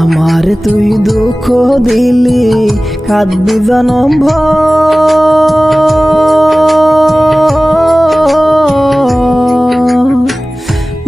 আমার তুই দুঃখ দিলি, কাঁদবি জনম।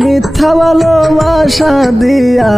মিথ্যা ভালোবাসা দিয়া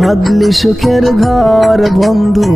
ভাবলি সুখের ঘর বন্ধু,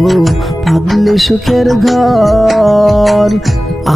ভাবলি সুখের ঘর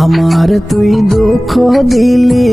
আমার তুই দুঃখ দিলি,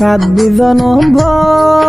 কাঁদবি জনম ভর।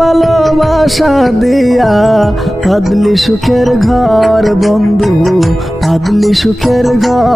ভালোবাসা দিয়া আদলি সুখের ঘর বন্ধু আদলি সুখের ঘর।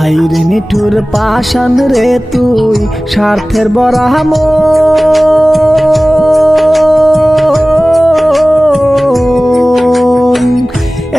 হাইরে নিঠুর পাশান রে তুই, স্বার্থের বরাহাম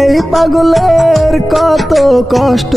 এই পাগলের কত কষ্ট,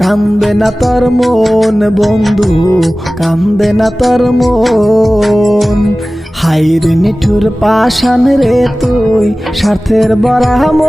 কান্দে না তোর মন বন্ধু, কান্দে না তোর মন। হাইরে নিঠুর পাশান রে তুই, স্বার্থের বরাহাম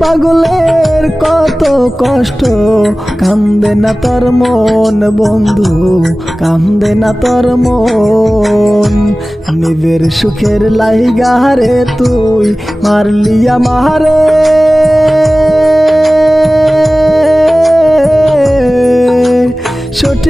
পাগলের কত কষ্ট। কান্দে না তোর মন, বন্ধু, কান্দে না তোর মন। নিজের সুখের লাইগারে তুই মারলিয়া মারে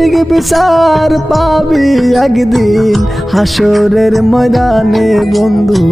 সঠিক বিচার পাবি একদিন। হাসরের ময়দানে বন্ধু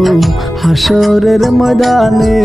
হাসরের ময়দানে।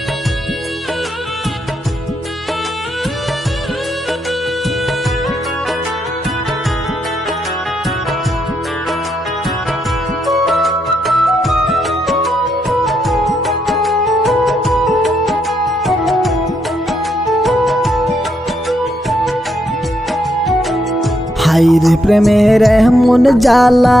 হাইরে প্রেমের এমন জ্বালা,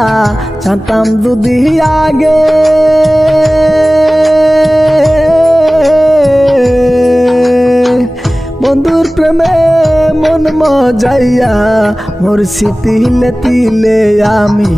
জানতাম যদি আগে। বন্ধুর প্রেমে মন মজাইয়া, মোর স্মৃতিলে তিলে আমি,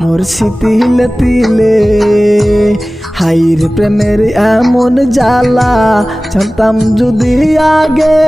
মোর স্মৃতিলে তিলে হাইর প্রেমের এমন জ্বালা, জানতাম যদি আগে।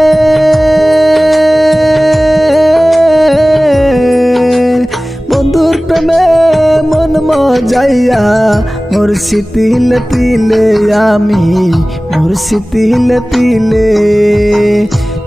মন মজাইয়া মোর স্মৃতিল তিলে আমি মোর স্মৃতিল তিলে।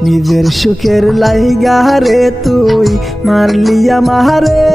নিজের সুখের লাইগারে তুই মারলিয়া মারে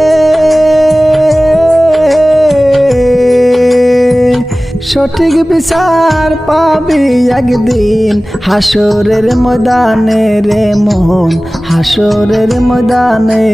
সঠিক বিচার পাবি একদিন হাসরের ময়দানে রে মোহন হাসরের ময়দানে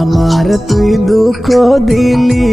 আমার তুই দুঃখ দিলি,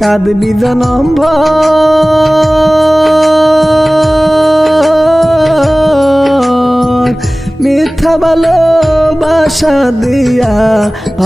কাঁদবি জনম ভর। মিথ্যা ভালোবাসা দিয়া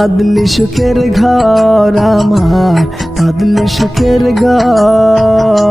আদলি সুখের ঘর আমার আদলি সুখের ঘর।